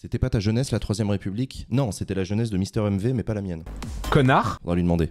C'était pas ta jeunesse, la Troisième République? Non, c'était la jeunesse de Mister MV, mais pas la mienne. Connard? On va lui demander.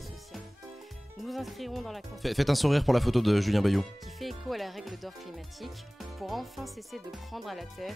sociale. Nous inscrirons dans la Fait- Constitution Faites un sourire pour la photo de Julien Bayou. qui fait écho à la règle d'or climatique pour enfin cesser de prendre à la Terre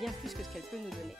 bien plus que ce qu'elle peut nous donner.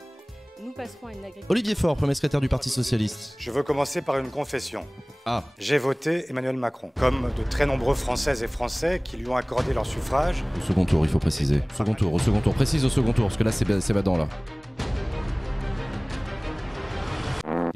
Nous passerons à une agriculture Olivier Faure, premier secrétaire du Parti Socialiste. Je veux commencer par une confession. Ah, J'ai voté Emmanuel Macron, comme de très nombreux Françaises et Français qui lui ont accordé leur suffrage. au second tour, il faut préciser. Second tour, au second tour. Précise au second tour, parce que là, c'est badant, là.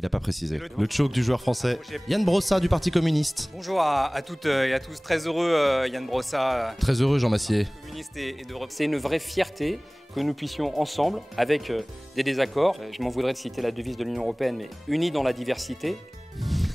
Il a pas précisé. Le choke du joueur français. Yann Brossa du Parti communiste. Bonjour à, à toutes euh, et à tous, très heureux euh, Yann Brossa, euh, Très heureux, Jean Massier. communiste et, et d'Europe. C'est une vraie fierté que nous puissions ensemble, avec euh, des désaccords, euh, je m'en voudrais de citer la devise de l'Union Européenne, mais unis dans la diversité.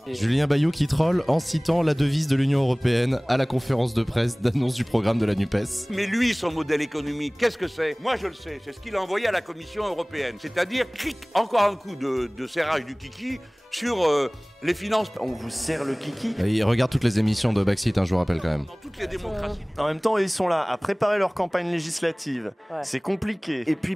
Julien Bayou qui troll en citant la devise de l'Union Européenne à la conférence de presse d'annonce du programme de la NUPES. Mais lui, son modèle économique, qu'est-ce que c'est? Moi, je le sais. C'est ce qu'il a envoyé à la Commission européenne. C'est-à-dire, cric, encore un coup de, de serrage du kiki sur euh, les finances On vous serre le kiki. Et il regarde toutes les émissions de Backseat, hein, je vous rappelle quand même. dans toutes les démocraties. En même temps, ils sont là à préparer leur campagne législative. Ouais. C'est compliqué. Et puis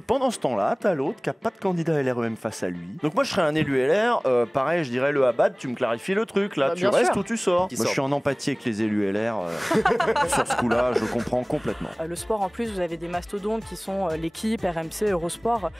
pendant ce temps-là, t'as l'autre qui a pas de candidat LREM face à lui. Donc moi, je serais un élu LR. euh, pareil, je dirais le Abad, tu me clarifies le truc. Là, Bah, tu restes sûr. ou tu sors. Moi, je suis en empathie avec les élus LR. euh, sur ce coup-là, je comprends complètement. Euh, Le sport, en plus, vous avez des mastodontes qui sont euh, l'équipe, RMC, Eurosport.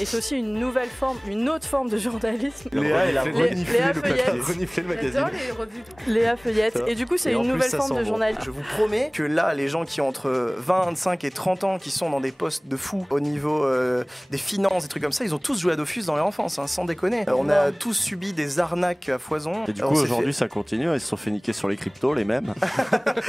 Et c'est aussi une nouvelle forme, une autre forme de journalisme. Léa, elle a Lé- reniflé Léa le papier. Reniflé le magazine. les revues. Léa Feuillette. Et du coup, c'est une plus, nouvelle forme de bon. journalisme. Je vous promets que là, les gens qui ont entre 25 et 30 ans, qui sont dans des postes de fous au niveau euh, des finances, des trucs comme ça, ils ont tous joué à Dofus dans leur enfance, hein, sans déconner. Euh, on a tous subi des arnaques à foison. Et du On coup, aujourd'hui, ça continue. Ils se sont fait niquer sur les cryptos, les mêmes.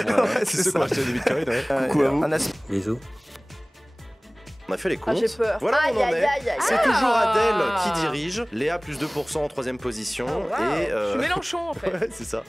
Ouais, c'est ça. Euh, Coucou à vous. un as- Bisous. On a fait les Ah, j'ai peur. Voilà où on en Aïe, est. aïe, aïe, aïe. C'est Ah. toujours Adèle qui dirige. Léa plus 2% en troisième position. et euh, Je suis Mélenchon en fait. Ouais, c'est ça.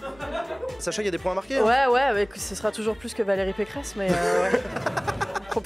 Sacha, il y a des points à marquer hein? Ouais, ouais, avec- ce sera toujours plus que Valérie Pécresse, mais euh,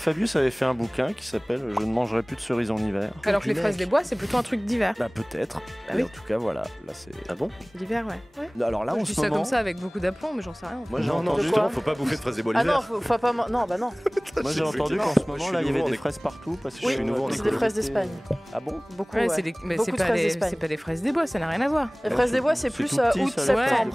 Fabius avait fait un bouquin qui s'appelle Je ne mangerai plus de cerises en hiver. Alors que les fraises des bois, c'est plutôt un truc d'hiver. Bah peut-être. Ah Mais oui. en tout cas, voilà. Là, c'est. Ah bon? D'hiver, ouais. ouais. Alors là, je en dis ce ça moment. comme ça avec beaucoup d'aplomb, mais j'en sais rien. Moi, j'ai entendu. justement, faut pas bouffer de fraises des bois Ah non, faut, faut pas. Non, bah non. Moi, j'ai Je entendu qu'en ce moment, je là, il y avait des fraises partout. Parce que je suis nouveau en c'est des fraises d'Espagne. Ah bon? Beaucoup. Des... mais c'est de pas, fraises les... d'Espagne. c'est pas les fraises des bois, ça n'a rien à voir. Les fraises des bois, c'est plus euh, petit, août, ça, les fraises septembre.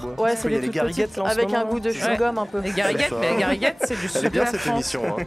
des bois. Ouais, c'est des les toutes petites, avec un goût de chewing-gum un peu. Les gariguettes, mais les gariguettes, c'est du Elle est bien super cette émission. Hein.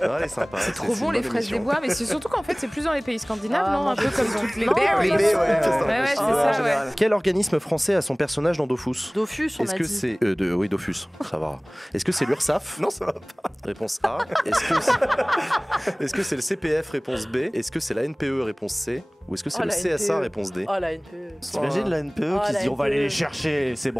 Ouais, elle est sympa. C'est trop bon les fraises des bois, mais c'est surtout qu'en fait c'est plus dans les pays scandinaves, Ah, non Un peu comme toutes les berries. les baies, ouais, Ouais, c'est ouais, ça. c'est Ah, en ça, ouais. général. Quel organisme français a son personnage dans Dofus? Dofus, on Est-ce que c'est. euh, de... Oui, Dofus, ça va. Est-ce que c'est l'URSAF Non, ça va pas. Réponse A. Est-ce que c'est Est-ce que c'est le CPF Réponse B? Est-ce que c'est la NPE Réponse C? Ou est-ce que c'est Oh, le CSA NPE. Réponse D Oh la NPE. T'imagines la NPE Ah, qui la se dit on va aller NPE. les chercher, ces Non,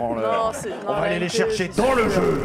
branleurs. c'est. On non, va aller les NPE, chercher dans le jeu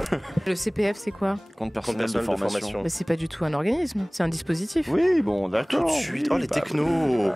Le CPF c'est quoi? Compte Compte personnel de personnel de formation. formation. Mais c'est pas du tout un organisme, c'est un dispositif. Oui, bon, d'accord. Tout de suite. oui, Oh, les technos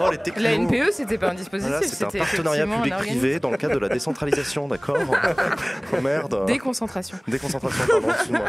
Oh, les technos La NPE c'était pas un dispositif, Voilà, c'est un c'était partenariat organisme. public-privé dans le cadre de la décentralisation, d'accord Oh merde Déconcentration. Déconcentration, pardon, excuse-moi.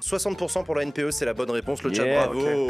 60% pour la NPE, c'est la bonne réponse. Le chat, Yeah, bravo.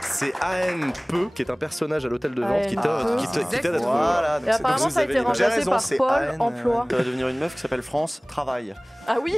C'est ANPE, qui est un personnage à l'hôtel de vente qui t'aide à trouver. Voilà, Et apparemment, ça a été remplacé raison, par Paul Emploi. Ça va devenir une meuf qui s'appelle France Travail. Ah oui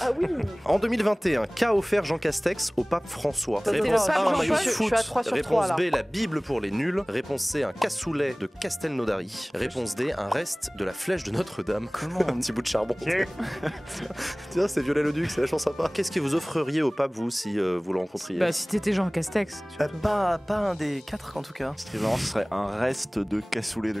Ah oui En 2021, qu'a offert Jean Castex au pape François Réponse le A, un maillot de foot. suis à 3 sur Réponse 3, là. B, la Bible pour les nuls. Réponse C, un cassoulet de Castelnaudary. Réponse D, un reste de la flèche de Notre-Dame. Comment Un petit bout de charbon. Tiens, c'est Violet-le-Duc, c'est vachement sympa. Qu'est-ce que vous offririez au pape, vous, si euh, vous le rencontriez Bah si t'étais Jean Castex. Bah, pas, pas un des quatre en tout cas. Ce qui est marrant, ce serait un reste de cassoulet de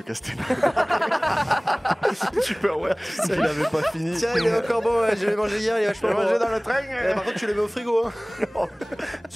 Castelnau. Super, ouais. Il avait pas fini. Tiens, il est encore bon, ouais, je l'ai mangé hier, il est vachement bon. dans le train Eh, par contre, tu les mets au frigo, hein.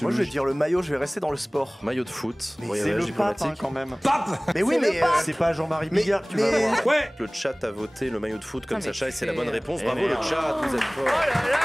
Moi je vais dire le maillot, je vais rester dans le sport. Maillot de foot, Mais voyage c'est le pape diplomatique. hein, quand même. Mais oui, mais. euh, C'est pas Jean-Marie Bigard que tu mais- vas voir. Ouais Le chat a voté le maillot de foot comme Ah, Sacha et c'est la bonne réponse. Eh Bravo le chat, vous êtes fort. Oh là là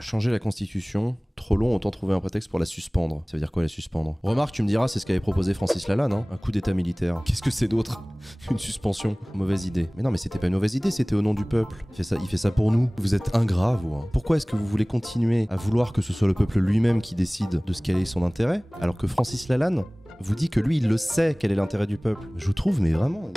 Changer la constitution, trop long, autant trouver un prétexte pour la suspendre. Ça veut dire quoi la suspendre? Remarque, tu me diras, c'est ce qu'avait proposé Francis Lalanne, hein un coup d'état militaire. Qu'est-ce que c'est d'autre? Une suspension Mauvaise idée. Mais non, mais c'était pas une mauvaise idée, c'était au nom du peuple. Il fait ça, il ça pour nous. Vous êtes ingrats, vous. hein. Pourquoi est-ce que vous voulez continuer à vouloir que ce soit le peuple lui-même qui décide de ce quel est son intérêt, alors que Francis Lalanne vous dit que lui, il le sait quel est l'intérêt du peuple? Je vous trouve, mais vraiment.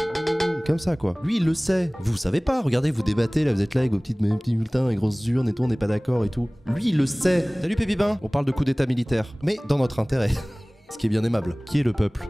Comme ça quoi. Lui il le sait. Vous savez pas, regardez, vous débattez là, vous êtes là avec vos petites, mes petits bulletins, les grosses urnes et tout, on n'est pas d'accord et tout. Lui il le sait. Salut Pépibin, on parle de coup d'état militaire. Mais dans notre intérêt. Ce qui est bien aimable. Qui est le peuple?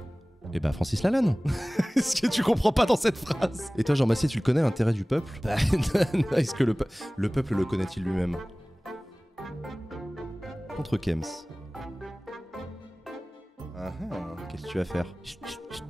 Eh bah Francis Lalanne Ce que tu comprends pas dans cette phrase? Et toi Jean Massier, tu le connais l'intérêt du peuple? Bah est-ce que le, le peuple le connaît-il lui-même? Contre Kems. Ah ah, qu'est-ce que tu vas faire? Chut, chut, chut.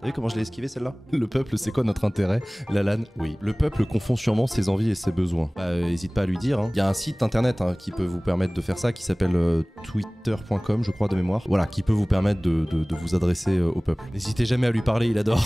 T'as vu comment je l'ai esquivé celle-là Le peuple, c'est quoi notre intérêt? Lalanne Oui. Le peuple confond sûrement ses envies et ses besoins. Bah, euh, hésite pas à lui dire. hein. Il y a un site internet hein, qui peut vous permettre de faire ça, qui s'appelle euh, twitter.com, je crois, de mémoire. Voilà, qui peut vous permettre de, vous adresser euh, au peuple. N'hésitez jamais à lui parler, il adore.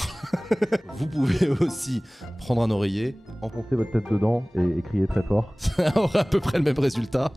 vous pouvez aussi prendre un oreiller, enfoncer votre tête dedans et crier très fort. Ça aura à peu près le même résultat.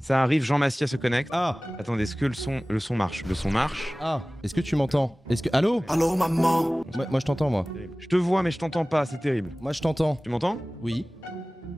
Ça arrive, Jean Massia se connecte. Ah Attendez, est-ce que le son, le son marche? Le son marche? Ah Est-ce que tu m'entends? Est-ce que... Allô? Allô, maman moi, moi, je t'entends, moi. Je te vois, mais je t'entends pas, c'est terrible. Moi je t'entends. Tu m'entends? Oui.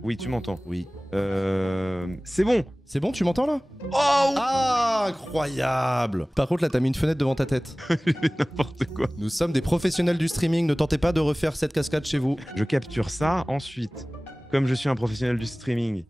Oui, tu m'entends. Oui. Euh. C'est bon C'est bon, tu m'entends là? Oh Ah, incroyable Par contre, là, t'as mis une fenêtre devant ta tête. N'importe quoi. Nous sommes des professionnels du streaming, ne tentez pas de refaire cette cascade chez vous. Je capture ça, ensuite, comme je suis un professionnel du streaming,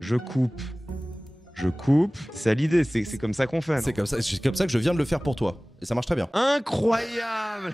je coupe. Je coupe. C'est l'idée, c'est comme ça qu'on fait. non C'est comme ça, c'est comme ça que je viens de le faire pour toi. Et ça marche très bien. Incroyable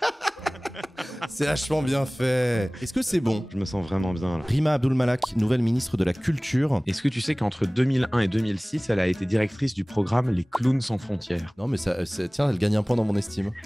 C'est vachement bien fait. Est-ce que c'est bon? Je me sens vraiment bien là. Rima Abdul Malak, nouvelle ministre de la Culture. Est-ce que tu sais qu'entre 2001 et 2006, elle a été directrice du programme Les Clowns sans frontières? Non, mais ça, c'est- tiens, elle gagne un point dans mon estime.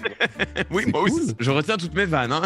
Oui, C'est moi cool. aussi. Je retiens toutes mes vannes. hein.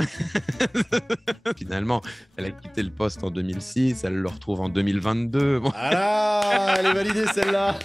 Finalement, elle a quitté le poste en 2006, elle le retrouve en 2022. Bon, Ah, elle est validée celle-là.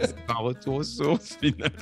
c'est un retour aux sources finalement.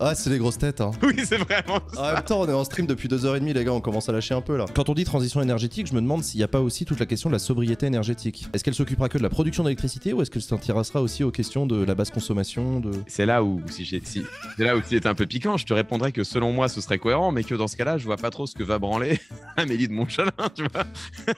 Ah, c'est les grosses têtes, hein. Oui, c'est vraiment En ça. même temps, on est en stream depuis 2h30, les gars, on commence à lâcher un peu là. Quand on dit transition énergétique, je me demande s'il n'y a pas aussi toute la question de la sobriété énergétique. Est-ce qu'elle s'occupera que de la production d'électricité ou est-ce qu'elle s'intéressera aussi aux questions de la basse consommation de... C'est là où si j'ai si, c'est là où c'est un peu piquant, je te répondrais que selon moi ce serait cohérent, mais que dans ce cas-là, je vois pas trop ce que va branler Amélie de Montchalin, tu vois.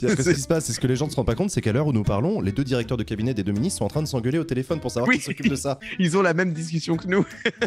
C'est-à-dire que ce qui se passe, c'est ce que les gens ne se rendent pas compte, c'est qu'à l'heure où nous parlons, les deux directeurs de cabinet des deux ministres sont en train de s'engueuler au téléphone pour savoir Oui. qui s'occupe de ça. Ils ont la même discussion que nous.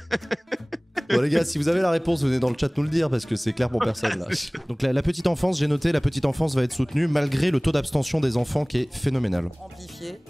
Bon les gars, si vous avez la réponse, venez dans le chat nous le dire parce que c'est clair pour personne là. Donc la, la petite enfance, j'ai noté, la petite enfance va être soutenue malgré le taux d'abstention des enfants qui est phénoménal. Amplifié.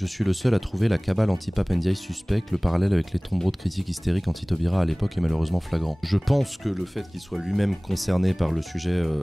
Je suis le seul à trouver la cabale anti-Papendiaï suspecte. Le parallèle avec les tombereaux de critiques hystériques anti-Taubira à l'époque est malheureusement flagrant. Je pense que le fait qu'il soit lui-même concerné par le sujet euh,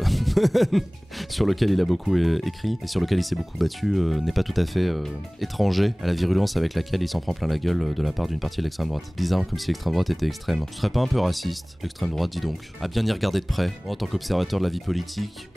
sur lequel il a beaucoup écrit et sur lequel il s'est beaucoup battu euh, n'est pas tout à fait euh, étranger à la virulence avec laquelle il s'en prend plein la gueule de la part d'une partie de l'extrême droite. Bizarre, comme si l'extrême droite était extrême. Ce serait pas un peu raciste, l'extrême droite, dis donc À bien y regarder de près. En tant qu'observateur de la vie politique,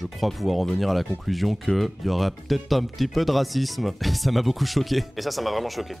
je crois pouvoir en venir à la conclusion qu'il y aurait peut-être un petit peu de racisme. Et ça m'a beaucoup choqué. Et ça, ça m'a vraiment choqué.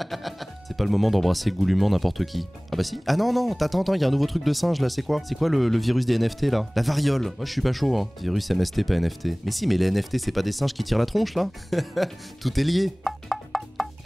C'est pas le moment d'embrasser goulûment n'importe qui. Ah bah si Ah non, non, attends, attends, il y a un nouveau truc de singe là, c'est quoi? C'est quoi le, le virus des NFT là? La variole Moi je suis pas chaud, hein. Virus MST, pas NFT. Mais si, mais les NFT, c'est pas des singes qui tirent la tronche là? Tout est lié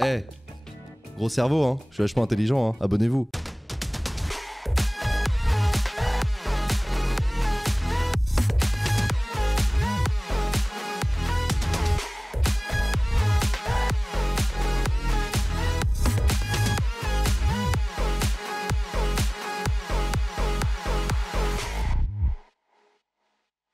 Eh Gros cerveau, hein Je suis vachement intelligent, hein Abonnez-vous